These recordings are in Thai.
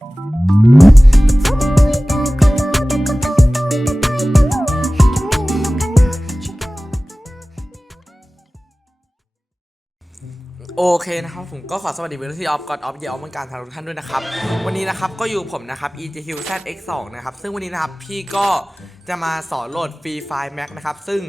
โอเคนะครับผมก็ขอสวัสดีเพื่อนที่ออฟกอดออฟเยออฟมือนกันทางทุกท่านด้วยนะครับ วันนี้นะครับก็อยู่ผมนะครับ EJQ ZX2 นะครับ ซึ่งวันนี้นะครับพี่ก็จะมาสอนโหลด Free Fire Max นะครับ ซึ่ง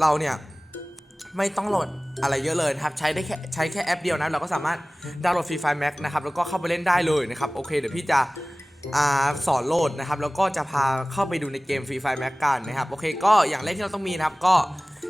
เราเนี่ย ไม่ต้องโหลดอะไรเยอะเลยนะครับ ใช้ได้แค่ใช้แค่แอปเดียวนะ เราก็สามารถดาวน์โหลด Free Fire Max นะครับ แล้วก็เข้าไปเล่นได้เลยนะครับ โอเค เดี๋ยวพี่จะอสอนโหลดนะครับ แล้วก็จะพาเข้าไปดูในเกม Free Fire Max กันนะครับ โอเค ก็อย่างแรกที่เราต้องมีนะครับ ก็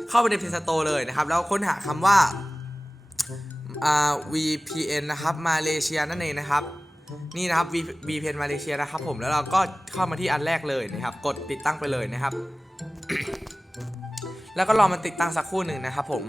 เข้าไปใน Play Store เลยนะครับ แล้วค้นหาคำว่าอ่า VPN นะครับ มาเลเซียนั่นเองนะครับนี่นะครับ VPN มาเลเซียนะครับผมแล้วเราก็เข้ามาที่อันแรกเลยนะครับ กดติดตั้งไปเลยนะครับ แล้วก็รอมันติดตั้งสักครู่หนึ่งนะครับผม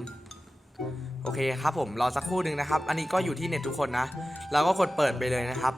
โอเคครับผมรอสักครู่หนึ่งนะครับ อันนี้ก็อยู่ที่เน็ตทุกคนนะเราก็กดเปิดไปเลยนะครับ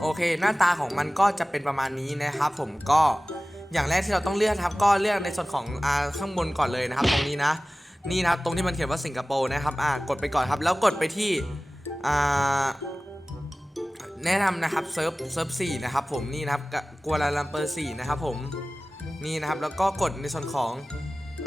โอเค หน้าตาของมันก็จะเป็นประมาณนี้นะครับ ผมก็อย่างแรกที่เราต้องเลือกครับ ก็เลือกในส่วนของอ่าข้างบนก่อนเลยนะครับ ตรงนี้นะนี่นะครับตรงที่มันเขียนว่าสิงคโปร์นะครับอ่ากดไปก่อนครับ แล้วกดไปที่อ่าแนะนำนะครับเซิร์ฟเซิร์ฟสี่นะครับผมนี่นะครับกัวลาลัมเปอร์สี่นะครับผม นี่นะครับ แล้วก็กดในส่วนของ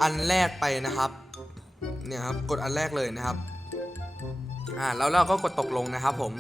อันแรกไปนะครับ เนี่ยครับ กดอันแรกเลยนะครับ อ่า แล้วเราก็กดตกลงนะครับผม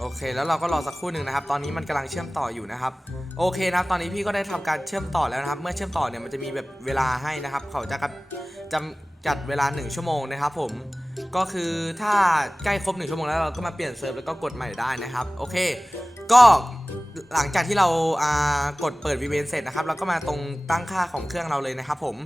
โอเค แล้วเราก็รอสักครู่หนึ่งนะครับ ตอนนี้มันกำลังเชื่อมต่ออยู่นะครับ โอเคนะครับ ตอนนี้พี่ก็ได้ทำการเชื่อมต่อแล้วนะครับ เมื่อเชื่อมต่อเนี่ยมันจะมีแบบเวลาให้นะครับ เขาจะกับจำจัดเวลา 1 ชั่วโมงนะครับ ผม ก็คือถ้าใกล้ครบ 1 ชั่วโมงแล้วเราก็มาเปลี่ยนเซิร์ฟแล้วก็กดใหม่ได้นะครับ โอเค ก็หลังจากที่เรากดเปิด VPN เสร็จนะครับ เราก็มาตรงตั้งค่าของเครื่องเราเลยนะครับ ผม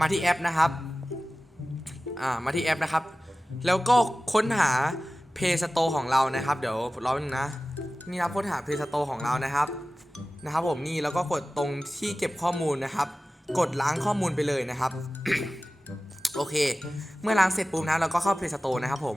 มาที่แอปนะครับมาที่แอปนะครับ แล้วก็ค้นหา Play Store ของเรานะครับ เดี๋ยวรอนึงนะ นี่ครับค้นหา Play Store ของเรานะครับนะครับ ผมนี่แล้วก็กดตรงที่เก็บข้อมูลนะครับ กดล้างข้อมูลไปเลยนะครับ โอเค เมื่อล้างเสร็จปุ๊บนะเราก็เข้า Play Store นะครับผม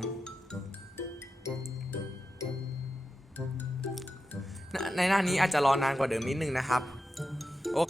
ในหน้านี้อาจจะรอนานกว่าเดิมนิดนึงนะครับ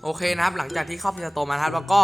โอเคนะครับ หลังจากที่เข้า Play Store มานะครับแล้วก็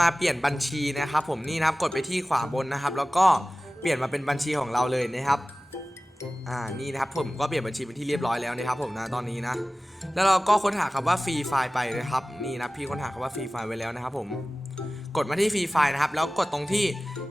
มาเปลี่ยนบัญชีนะครับ ผมนี่นะครับกดไปที่ขวาบนนะครับ แล้วก็เปลี่ยนมาเป็นบัญชีของเราเลยนะครับอ่านี่นะครับผมก็เปลี่ยนบัญชีเป็นที่เรียบร้อยแล้วนะครับ ผมนะตอนนี้นะ แล้วเราก็ค้นหาคำว่าฟรีไฟล์ไปนะครับนี่นะพี่ค้นหาคำว่าฟรีไฟล์ไว้แล้วนะครับ ผมกดมาที่ฟรีไฟล์นะครับ แล้วกดตรงที่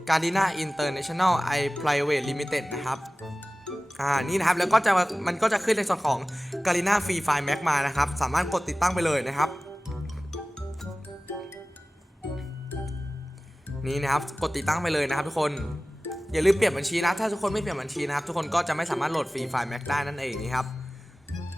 Gardena International i Private Limited นะครับ อ่านี่นะครับแล้วก็จะมันก็จะขึ้นในส่วนของ Gardena Free File Max มานะครับ สามารถกดติดตั้งไปเลยนะครับ นี่นะครับกดติดตั้งไปเลยนะครับทุกคนอย่าลืมเปลี่ยนบัญชีนะ ถ้าทุกคนไม่เปลี่ยนบัญชีนะครับ ทุกคนก็จะไม่สามารถโหลดฟรีไฟล์ Mac ได้นั่นเองนี่ครับ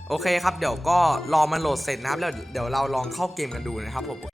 โอเคครับ เดี๋ยวก็รอมันโหลดเสร็จนะครับ แล้วเดี๋ยวเราลองเข้าเกมกันดูนะครับผม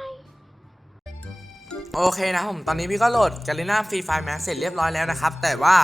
โอเคนะผมตอนนี้พี่ก็โหลด Garena Free Fire Max เสร็จเรียบร้อยแล้วนะครับ แต่ว่า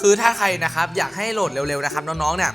คือถ้าใครนะครับอยากให้โหลดเร็วๆนะครับน้องๆเนี่ย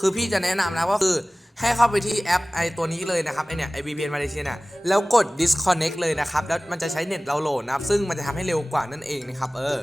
คือพี่จะแนะนำนะว่าคือให้เข้าไปที่แอปไอตัวนี้เลยนะครับไอเนี่ยไอ VPN Malaysia เนี่ยแล้วกด disconnect เลยนะครับ แล้วมันจะใช้เน็ตเราโหลดนะครับ ซึ่งมันจะทำให้เร็วกว่านั่นเองนะครับ เออ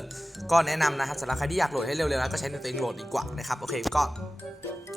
ก็แนะนำนะครับสำหรับใครที่อยากโหลดให้เร็วๆนะก็ใช้เน็ตตัวเองโหลดดีกว่านะครับ โอเค ก็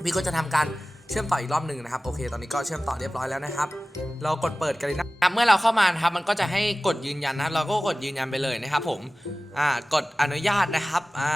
พี่ก็จะทำการ เชื่อมต่ออีกรอบหนึ่งนะครับโอเคตอนนี้ก็เชื่อมต่อเรียบร้อยแล้วนะครับ เรากดเปิดกันเลยนะครับเมื่อเราเข้ามานะครับมันก็จะให้กดยืนยันนะเราก็กดยืนยันไปเลยนะครับผมอ่ากดอนุญาตนะครับอ่า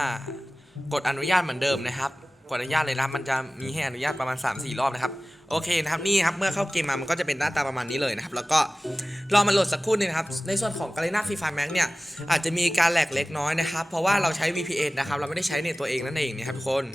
กดอนุญาตเหมือนเดิมนะครับกดอนุญาตเลยนะครับมันจะมีให้อนุญาตประมาณ 3-4 รอบนะครับโอเคนะครับนี่ครับเมื่อเข้าเกมมามันก็จะเป็นหน้าตาประมาณนี้เลยนะครับแล้วก็รอมันโหลดสักครู่หนึงครับในส่วนของ Garena Free Fire Max เนี่ยอาจจะมีการแหลกเล็กน้อยนะครับ เพราะว่าเราใช้ VPN นะครับเราไม่ได้ใช้เน็ตตัวเองนั่นเองนะครับทุกคน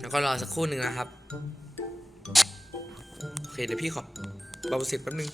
แล้วก็รอสักครู่หนึ่งนะครับ โอเคเดี๋ยวพี่ขอเบาเสียงแป๊บนึง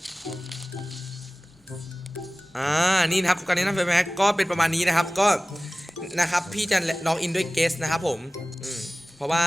อ่า นี่นะครับการเล่นน้ำไฟแม็กก็เป็นประมาณนี้นะครับ ก็นะครับ พี่จะล็อกอินด้วยเกสนะครับผมอืมเพราะว่า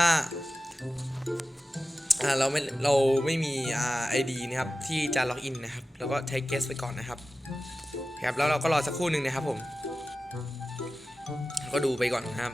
อ่าเราไม่เราไม่มีอ่าไอดีนะครับที่จะล็อกอินนะครับ แล้วก็ใช้เกสไปก่อนนะครับครับแล้วเราก็รอสักครู่หนึ่งนะครับผม ก็ดูไปก่อนนะครับ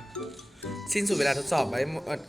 สิ้นสุดเวลาทดสอบไว้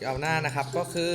เอาหน้านะครับ ก็คือ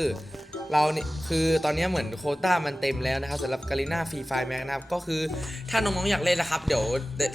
เราเนี่ยคือตอนนี้เหมือนโคต้ามันเต็มแล้วนะครับสำหรับกาลิน่าฟรีไฟแม็กนะครับก็คือถ้าน้องๆอยากเล่นนะครับ เดี๋ยว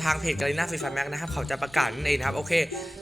ทางเพจกาลิน่าฟรีไฟแม็กนะครับ เขาจะประกาศนั่นเองนะครับ โอเค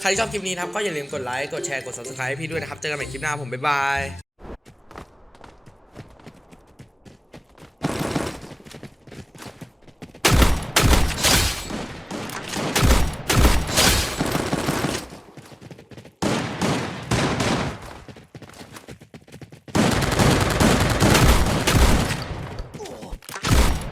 ใครที่ชอบคลิปนี้นะครับ ก็อย่าลืมกดไลค์กดแชร์กด subscribe ให้พี่ด้วยนะครับ เจอกันใหม่คลิปหน้าผม บ๊ายบาย